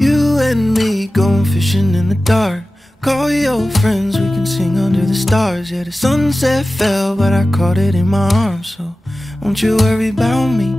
You and me going fishing in the dark. Call your friends, we can sing under the stars. Yeah, the sunset fell, but I caught it in my arms. So don't you worry about me.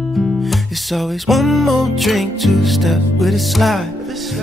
It's always one more drink, two steps with a slide.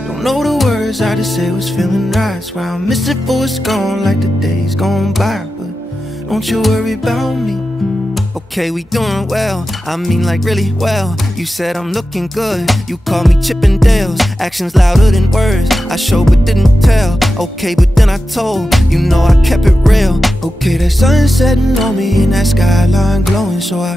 Don't know the words, I just say what's feeling right. Swear I miss it for it's gone, like the days gone by. But don't you worry about me. Okay, we doing well. I mean, like really well. You said I'm looking good. You call me Chippendales. Actions louder than words. I showed but didn't tell. Okay, but then I told. You know I kept it real. Okay, the sun setting on me and that skyline glowing. So I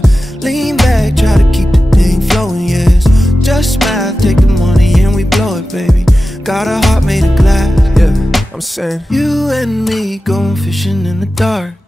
lean back, try to keep the thing flowing. Yes, just math. Take the money and we blow it, baby. Got a heart made of glass. Yeah, I'm saying You and me going fishing in the dark.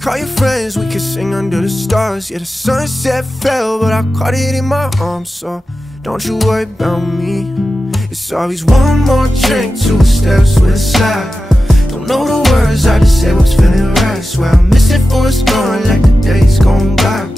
Call your friends, we could sing under the stars. Yeah, the sunset fell, but I caught it in my arms So don't you worry about me. It's always one more drink, two steps with a slide. Don't know the words, I just say what's feeling right. Swear I miss it for it's gone, like the days gone by.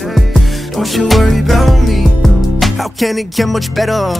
Don't you worry about me. How can it get much better?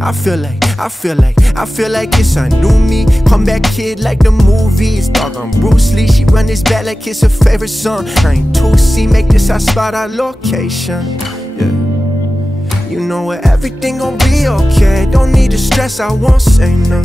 I feel like, I feel like, I feel like it's a new me. Comeback kid like the movies. Dog I'm Bruce Lee, she run this back like it's her favorite song. I ain't too see, make this our spot, our location. Yeah. You know where everything gon' be okay. Don't need to stress, I won't say no.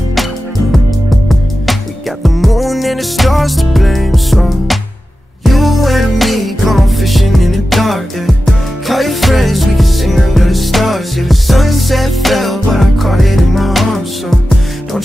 We got the moon and the stars to blame, so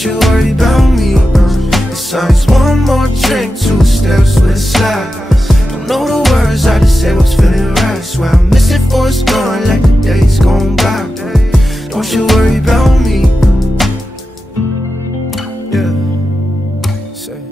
Don't you worry about me. Besides one more drink, two steps with the side Don't know the words, I just say what's feeling right. Swear I miss it for it's gone, like the days gone by. Don't you worry about me. Yeah, say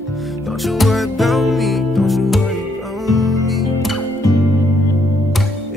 Don't you worry about me. Don't you worry about me.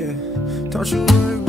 Yeah, don't you worry